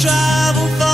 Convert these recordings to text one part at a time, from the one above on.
travel far, if I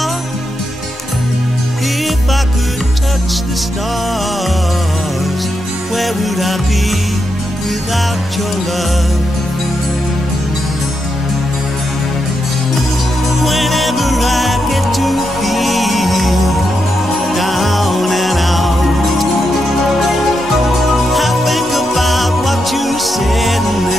could touch the stars, where would I be without your love?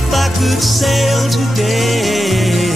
If I could sail today,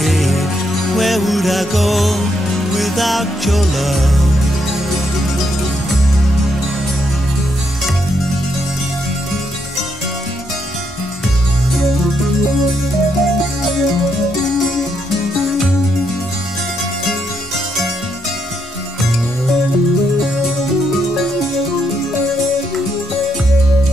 where would I go without your love?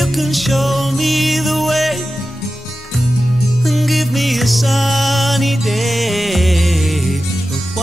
You can show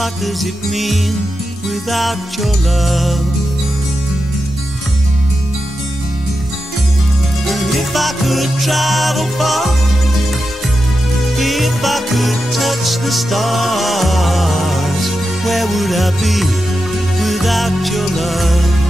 what does it mean without your love? If I could travel far, if I could touch the stars, where would I be without your love?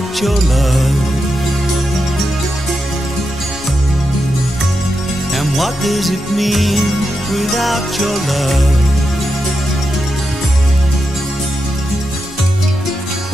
Without your love? And what does it mean without your love?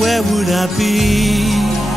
Where would I be